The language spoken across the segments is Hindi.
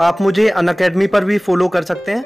आप मुझे अन अकेडमी पर भी फॉलो कर सकते हैं।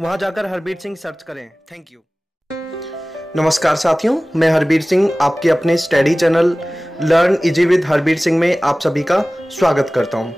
वहाँ जाकर हरबीर सिंह सर्च करें। थैंक यू नमस्कार साथियों, मैं हरबीर सिंह, आपके अपने study channel learn easy with Harbir Singh में आप सभी का स्वागत करता हूँ।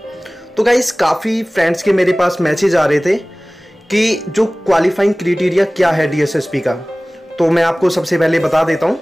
तो गाइस काफ़ी फ्रेंड्स के मेरे पास मैसेज आ रहे थे कि जो क्वालिफाइंग क्राइटेरिया क्या है डीएसएसपी का। तो मैं आपको सबसे पहले बता देता हूँ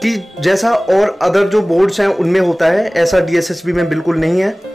कि जैसा और अदर जो बोर्ड्स हैं, उनमें होता है, ऐसा डीएसएसबी में बिल्कुल नहीं है।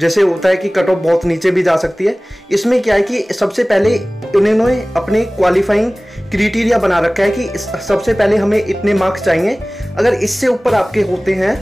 जैसे होता है कि कट ऑफ़ बहुत नीचे भी जा सकती है। इसमें क्या है कि सबसे पहले इन्होंने अपने क्वालिफाइंग क्राइटेरिया बना रखा है कि सबसे पहले हमें इतने मार्क्स चाहिए। अगर इससे ऊपर आपके होते हैं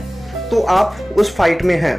तो आप उस फाइट में हैं।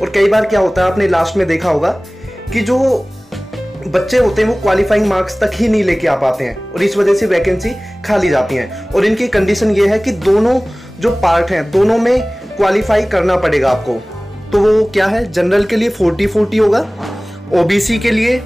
और कई बार क्या होता है, आपने लास्ट में देखा होगा कि जो बच्चे होते हैं, वो क्वालिफाइंग मार्क्स तक ही नहीं लेके आ पाते हैं। और इस वजह से वैकेंसी खाली जाती हैं। और इनकी कंडीशन ये है कि दोनों जो पार्ट हैं, दोनों में क्वालिफाई करना पड़ेगा आपको। तो वो क्या है? जनरल के लिए फोर्टी फोर्टी होगा। ओबीसी के लिए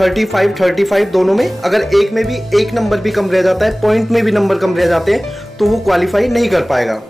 थर्टी फाइव थर्टी फाइव दोनों में। अगर एक में भी एक नंबर भी कम रह जाता है पॉइंट में भी नंबर कम रह जाते हैं तो वो क्वालिफाई नहीं कर पाएगा।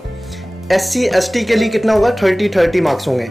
एस सी एस टी के लिए कितना होगा? थर्टी थर्टी मार्क्स होंगे।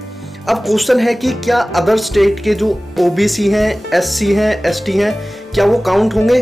अब क्वेश्चन है कि क्या अदर स्टेट के जो ओ बी सी हैं एस सी हैं एस टी हैं, क्या वो काउंट होंगे?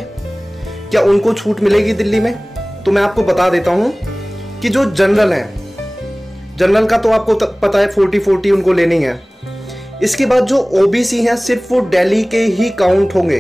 क्या उनको छूट मिलेगी दिल्ली में? तो मैं आपको बता देता हूँ कि जो जनरल हैं जनरल का तो आपको पता है फोर्टी फोर्टी उनको लेनी है। इसके बाद जो ओबीसी हैं, सिर्फ़ वो दिल्ली के ही काउंट होंगे।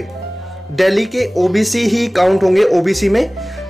दिल्ली के ओबीसी ही काउंट होंगे ओबीसी में।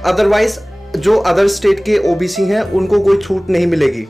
अदरवाइज़ जो अदर स्टेट के ओबीसी हैं, उनको कोई छूट नहीं मिलेगी।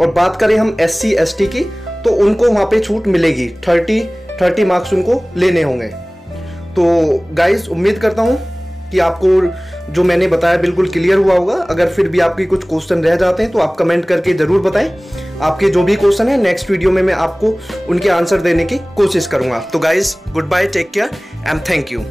और बात करें हम एस सी एस टी की तो उनको वहाँ पे छूट मिलेगी। थर्टी थर्टी मार्क्स उनको लेने होंगे। तो गाइज़ उम्मीद करता हूँ कि आपको जो मैंने बताया बिल्कुल क्लियर हुआ होगा। अगर फिर भी आपके कुछ क्वेश्चन रह जाते हैं तो आप कमेंट करके ज़रूर बताएँ। आपके जो भी क्वेश्चन है नेक्स्ट वीडियो में मैं आपको उनके आंसर देने की कोशिश करूँगा। तो guys good bye take care and thank you